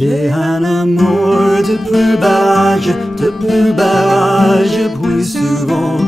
J'ai un amour de plus bas de plus bas puis souvent.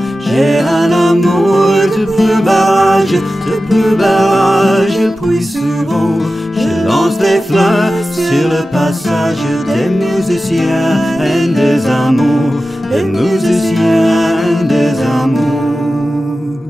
J'ai un amour de plus bas de plus puis souvent. Je lance des fleurs sur le passage des musiciens et des amours, des musiciens et des amours.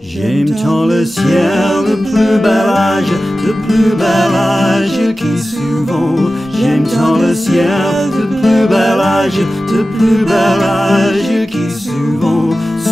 J'aime tant le ciel de plus âge, de plus âge qui souvent. J'aime tant le ciel de plus âge, de plus âge qui souvent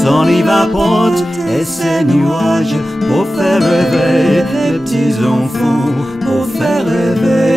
s'en porte et ses nuages pour faire rêver les petits enfants, pour faire rêver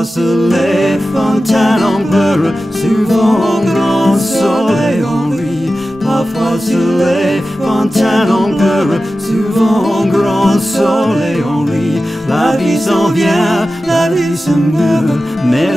Parfois les fontaines en pleurent, souvent en grand soleil en lui. Parfois les fontaines en pleurent, souvent en grand soleil en lui. La vie s'en vient, la vie se meurt, mais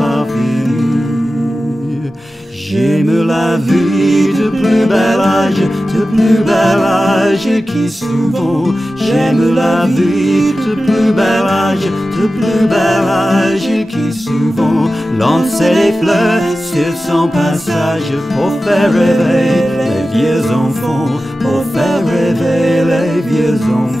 J'aime la vie de plus bel âge, de plus bel âge qui souvent. J'aime la vie de plus bel âge, de plus bel âge qui souvent lance les fleurs sur son passage pour faire rêver les vieux enfants, pour faire rêver les vieux enfants.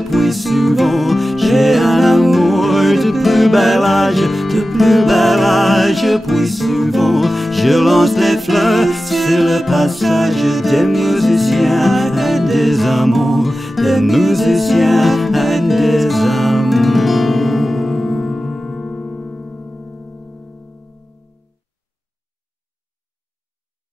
Puis souvent. J'ai un amour de plus bel âge, de plus bel âge, puis souvent. Je lance des fleurs sur le passage des musiciens et des amours, des musiciens